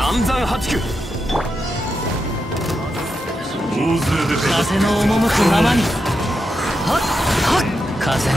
岩山八九風の赴くままに。はっはっ風の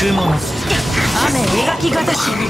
雲の雨描きがたし左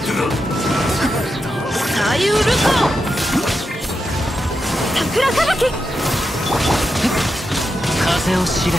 右ルコ桜吹雪風を知れ。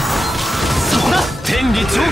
そこだ天理チョー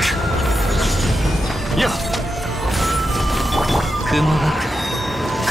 クいや。雲がく。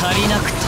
借りなく時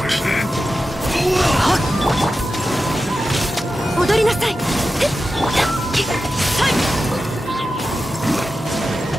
踊りなさい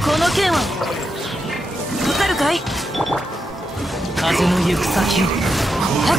この剣はわかるかい風の行く先を行こ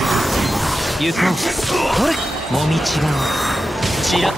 う。ほれもみ違うちら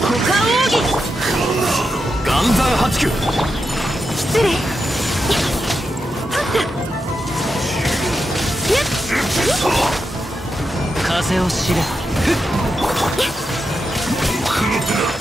股間奥義岩山八九失礼風を知れ。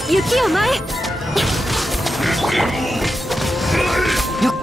雪を前へよっ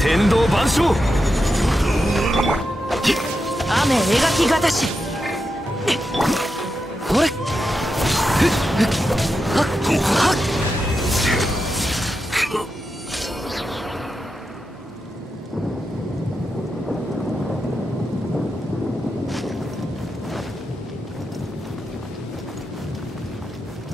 天道万象。雨描きがたし。ほれ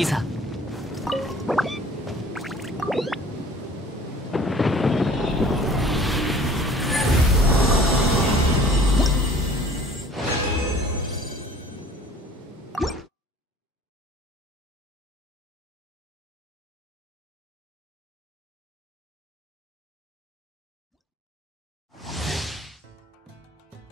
いざ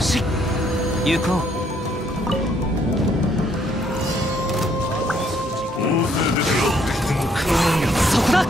し行こう。そこだ。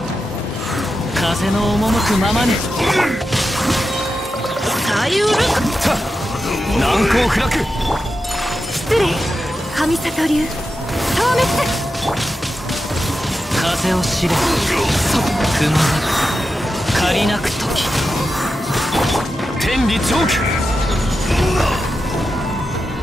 風の赴くままに。左右ル。コ難攻不落。失礼。神里流。消滅。風を知れ。そ雲が借りなく時。天理チョーク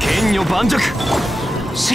剣女盤石。し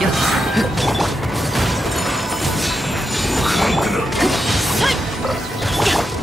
や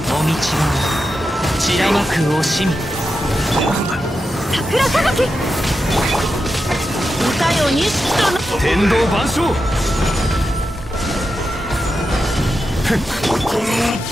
もみちは散らまく惜しみ桜吹雪歌よ錦との天道万象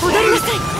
踊りなさい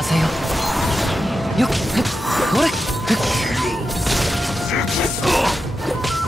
風よよっふっほれ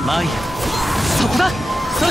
マイヤそこだ。それ。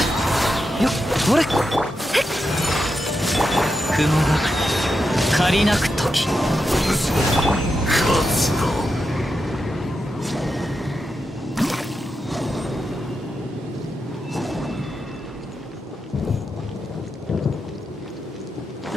よっほれ雲が借りなく時。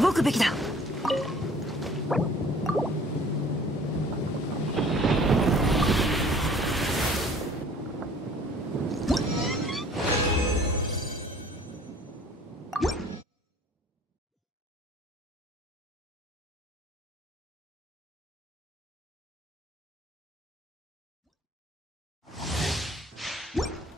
動くべきだ。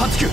岩山八九大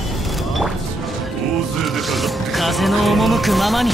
勢でかか風の赴くままに。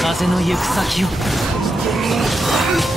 風の行く先を。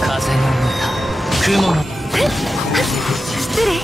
風の歌雲の。失礼。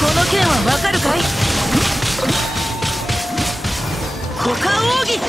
この剣はわかるかい？股間奥義。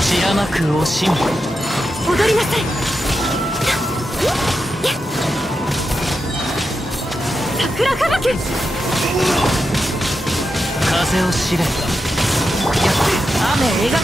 散らまく惜しみ踊りなさい桜吹雪風を知れ。雨描き。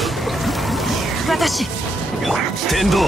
私。天道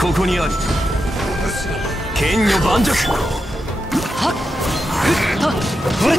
ここにあり剣女盤石。はっ。ふっと。俺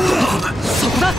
そこだ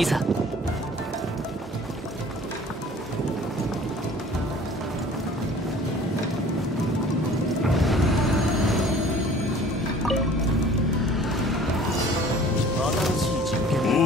いざ大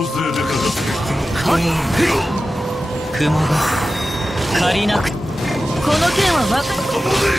勢でかかって雲が借りなくこの件は。分か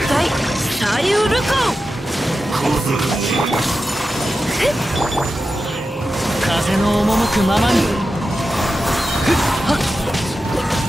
大左右ルコ風の赴くままに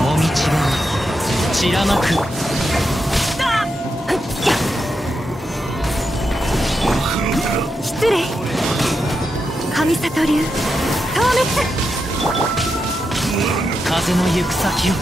もみちば散らまく。失礼。神里流。透滅風の行く先を。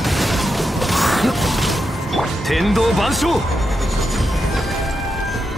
天道万象。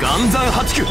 岩山八九。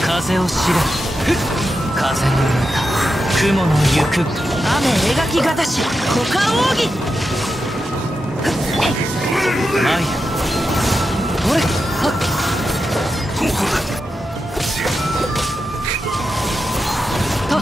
風を知れ風の歌雲の行く雨描きがたし股間奥義マイヤ俺はっと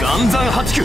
岩山八九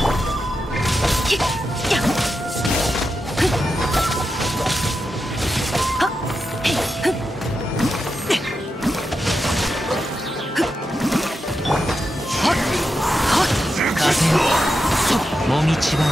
そうもみちば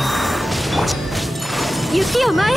雪を前へ。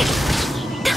た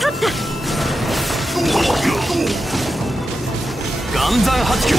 取った。岩山八九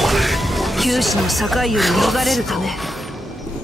九死の境より逃れるため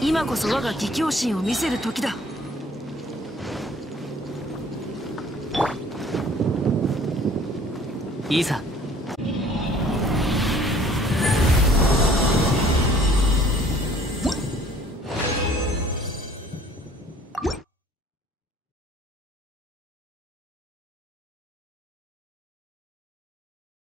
今こそ我が義教心を見。せる時だいざ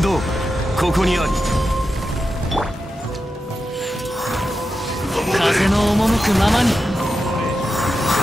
天道ここにあり風の赴くままに。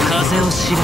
風を知れ。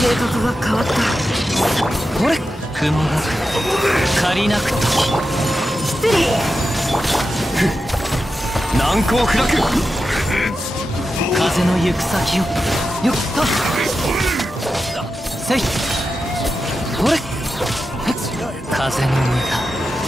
計画が変わった。俺雲が借りなくと。失礼。難攻不落風の行く先を。よっと。せい。俺風の歌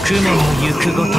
雲の行くごと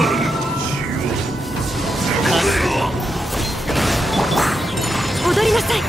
踊りなさい。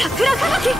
桜吹雪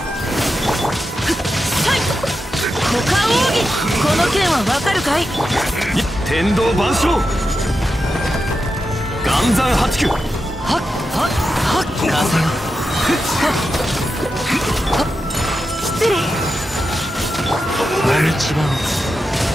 股間奥義。この件は分かるかい？天道万象。岩山八九。はっはっはっ風よ失礼もみちばを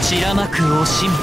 散らまく惜しみ。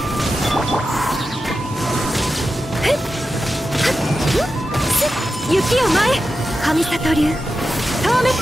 雪を前へ神里流。透滅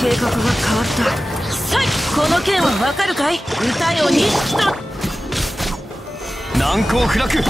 計画が変わった。さい。この件は分かるかい？歌よ錦と難攻不落。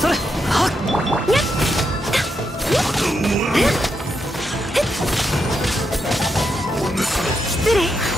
それはっ失礼。